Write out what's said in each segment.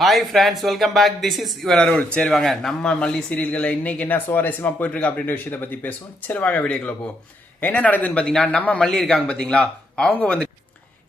Hi friends welcome back this is your Arul சரி வாங்க நம்ம மல்லி சீரியல்களில் இன்றைக்கி என்ன சுவாரஸ்யமாக போயிட்டுருக்கு அப்படின்ற விஷயத்தை பற்றி பேசுவோம். சரி வாங்க வீடியோக்குள்ள போவோம். என்ன நடக்குதுன்னு பார்த்தீங்கன்னா நம்ம மல்லி இருக்காங்க பார்த்தீங்களா? அவங்க வந்து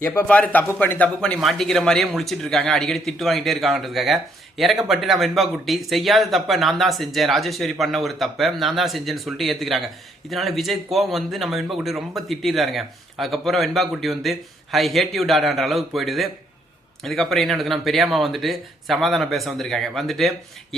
எப்போ பாரு தப்பு பண்ணி தப்பு பண்ணி மாட்டிக்கிற மாதிரியே முழிச்சிட்டு இருக்காங்க. அடிக்கடி திட்டு வாங்கிட்டே இருக்காங்கன்றதுக்காக. இறக்கப்பட்டு நம்ம வெண்பா குட்டி செய்யாத தப்பை நான் தான் செஞ்சேன். ராஜேஸ்வரி பண்ண ஒரு தப்பை நான் தான் செஞ்சேன்னு சொல்லிட்டு ஏற்றுக்கிறாங்க இதனால விஜய் கோவம் வந்து நம்ம வெண்பா குட்டி ரொம்ப திட்டிடுறாருங்க. அதுக்கப்புறம் வெண்பா குட்டி வந்து ஹை ஹேட் யூ டாடான்ற அளவுக்கு போயிடுது. இதுக்கப்புறம் என்ன நடக்குதுன்னா பெரியம்மா வந்துட்டு சமாதானம் பேச வந்திருக்காங்க. வந்துட்டு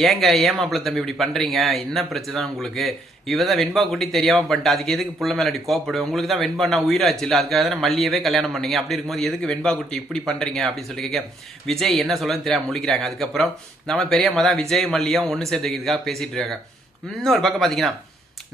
ஏங்க ஏன் மாப்பிள்ள தம்பி இப்படி பண்றீங்க? என்ன பிரச்சனை உங்களுக்கு? இவ தான் வெண்பா குட்டி தெரியாம பண்ணிட்டு. அதுக்கு எதுக்கு புள்ள மேல அப்படி கோப்படும் உங்களுக்கு தான் வெண்பா நான் உயிராச்சு இல்லை? அதுக்காக தான் மல்லியவே கல்யாணம் பண்ணீங்க. அப்படி இருக்கும்போது எதுக்கு வெண்பா குட்டி இப்படி பண்றீங்க? அப்படின்னு சொல்லி கேட்க விஜய் என்ன சொல்லணும்னு தெரியாம முழிக்கிறாங்க. அதுக்கப்புறம் நம்ம பெரியம்மா தான் விஜய் மல்லியும் ஒன்று சேர்த்துக்கிறதுக்காக பேசிட்டு இருக்காங்க. இன்னொரு பக்கம் பார்த்தீங்கன்னா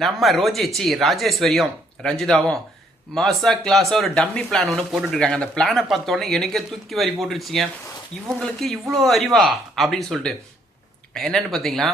நம்ம ரோஜி சி ராஜேஸ்வரியும் ரஞ்சிதாவும் மாசா கிளாஸாக ஒரு டம்மி பிளான் ஒன்று போட்டுட்டு இருக்காங்க அந்த பிளானை பார்த்தோன்னே எனக்கே தூக்கி வரி போட்டுருச்சிங்க. இவங்களுக்கு இவ்வளோ அறிவா? அப்படின்னு சொல்லிட்டு என்னென்னு பார்த்தீங்களா?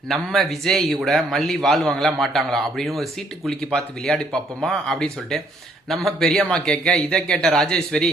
நம்ம விஜய் கூட மல்லி வாழ்வாங்களா மாட்டாங்களா? அப்படின்னு ஒரு சீட்டு குலுக்கி பார்த்து விளையாடி பார்ப்போமா? அப்படின்னு சொல்லிட்டு நம்ம பெரியம்மா கேட்க இதை கேட்ட ராஜேஸ்வரி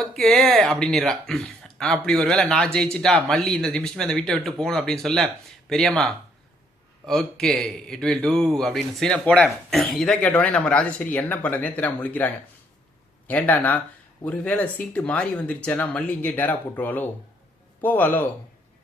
ஓகே அப்படின்னுறா. அப்படி ஒருவேளை நான் ஜெயிச்சிட்டா மல்லி இந்த நிமிஷமே அந்த வீட்டை விட்டு போகணும் அப்படின்னு சொல்ல பெரியம்மா ஓகே இட் வில் டூ அப்படின்னு சீனை போட. இதை கேட்டோடனே நம்ம ராஜேஸ்வரி என்ன பண்ணுறதுனே தெரியாம முழிக்கிறாங்க. ஏண்டானா ஒருவேளை சீட்டு மாறி வந்துருச்சேன்னா மல்லி இங்கே டேரா போட்டுருவாளோ? போவாளோ?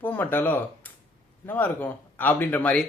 போக மாட்டாளோ என்னவா இருக்கும்? அப்படின்ற மாதிரி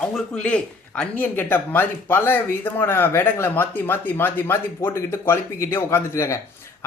அவங்களுக்குள்ளே அன்னியன் கெட்டப் மாதிரி பல விதமான வேடங்களை மாற்றி மாற்றி மாற்றி மாற்றி போட்டுக்கிட்டு குழப்பிக்கிட்டே உட்காந்துட்டு இருக்காங்க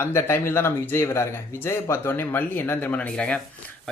அந்த டைமில் தான் நம்ம விஜய் வராருங்க. விஜயை பார்த்தோன்னே மல்லி என்ன தெரியுமா நினைக்கிறாங்க?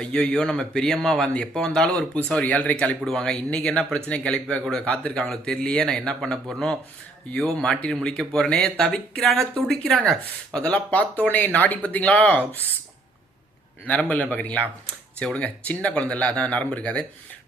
ஐயோ நம்ம பெரியம்மா வந்து எப்போ வந்தாலும் ஒரு புதுசாக ஒரு ஏழரை கிளப்பிடுவாங்க. இன்றைக்கி என்ன பிரச்சனை கிளப்பி கூட காத்திருக்காங்களோ தெரியலையே நான் என்ன பண்ண போகிறனோ ஐயோ மாட்டிட்டு முழிக்க போகிறேனே தவிக்கிறாங்க துடிக்கிறாங்க. அதெல்லாம் பார்த்தோன்னே நாடி பார்த்தீங்களா? நரம்பு இல்லைன்னு பார்க்குறீங்களா சரி விடுங்க. சின்ன குழந்தைல அதான் நரம்பு இருக்காது.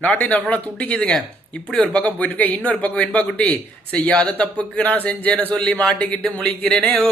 நாட்டி நரம்பெல்லாம் துட்டிக்குதுங்க இப்படி ஒரு பக்கம் போயிட்டு இருக்க இன்னொரு பக்கம் வெண்பா குட்டி செய்யாத தப்புக்கு நான் செஞ்சேன்னு சொல்லி மாட்டிக்கிட்டு முழிக்கிறேனே ஓ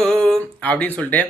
அப்படின்னு சொல்லிட்டு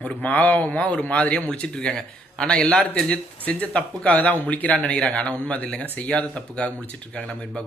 ஒரு மாவமா ஒரு மாதிரியாக முழிச்சிட்டு இருக்காங்க ஆனால் எல்லாரும் தெரிஞ்சு செஞ்ச தப்புக்காக தான் அவன் முழிக்கிறான்னு நினைக்கிறாங்க. ஆனால் உண்மை அது இல்லைங்க. செய்யாத தப்புக்காக முழிச்சிட்டு இருக்காங்க நம்ம வெண்பா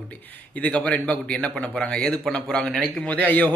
இதுக்கப்புறம் வெண்பா என்ன பண்ண போகிறாங்க ஏது பண்ண போகிறாங்க நினைக்கும் போதே ஐயோ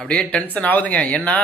அப்படியே டென்ஷன் ஆகுதுங்க. ஏன்னா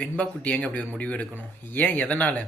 வெண்பாக்குட்டி ஏங்க அப்படி ஒரு முடிவு எடுக்கணும்? ஏன் எதனால்?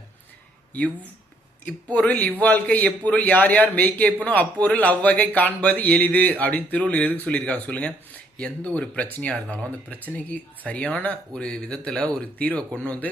இவ் இப்பொருள் இவ்வாழ்க்கை எப்பொருள் யார் யார் மெய்கேப்பனும் அப்பொருள் அவ்வகை காண்பது எளிது அப்படின்னு திருவள்ளுவர் எதுக்கு சொல்லியிருக்காங்க சொல்லுங்கள் எந்த ஒரு பிரச்சனையாக இருந்தாலும் அந்த பிரச்சனைக்கு சரியான ஒரு விதத்தில் ஒரு தீர்வை கொண்டு வந்து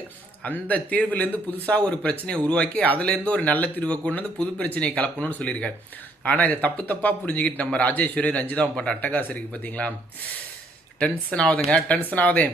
அந்த தீர்விலேருந்து புதுசாக ஒரு பிரச்சனையை உருவாக்கி அதுலேருந்து ஒரு நல்ல தீர்வை கொண்டு வந்து புது பிரச்சனையை கலப்பணும்னு சொல்லியிருக்காரு. ஆனால் இதை தப்பு தப்பாக புரிஞ்சுக்கிட்டு நம்ம ராஜேஸ்வரி ரஞ்சிதா பண்ணுற அட்டகாசம் இருக்குது பார்த்தீங்களா டென்ஷன் ஆகுதுங்க. டென்ஷன் ஆகுது.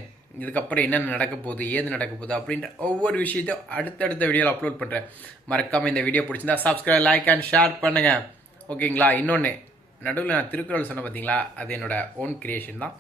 இதுக்கப்புறம் என்னென்ன நடக்க போகுது ஏது நடக்க போகுது அப்படின்ற ஒவ்வொரு விஷயத்தையும் அடுத்தடுத்த வீடியோவில் அப்லோட் பண்ணுறேன் மறக்காமல் இந்த வீடியோ பிடிச்சிருந்தா சப்ஸ்கிரைப் லைக் அண்ட் ஷேர் பண்ணுங்கள் ஓகேங்களா இன்னொன்று நடுவில் நான் திருக்குறள் சொன்னேன் பார்த்தீங்களா அது என்னோடய ஓன் கிரியேஷன் தான்.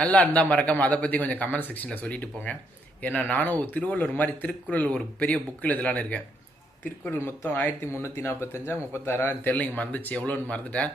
நல்லா இருந்தால் மறக்காமல் அதை பற்றி கொஞ்சம் கமெண்ட் செக்ஷனில் சொல்லிட்டு போங்க. ஏன்னா நானும் ஒரு திருவள்ளுவர் மாதிரி திருக்குறள் ஒரு பெரிய புக்கில் இதெல்லாம் இருக்கேன். திருக்குறள் மொத்தம் ஆயிரத்தி முந்நூற்றி நாற்பத்தஞ்சா முப்பத்தாறாயிரம் தெரியல மறந்துச்சு. எவ்வளோன்னு மறந்துட்டேன்.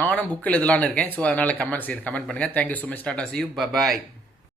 நானும் புக்கில் இதெல்லாம் இருக்கேன். ஸோ அதனால் கமெண்ட்ஸ் கமெண்ட் பண்ணுங்கள் thank you so much tata see you bye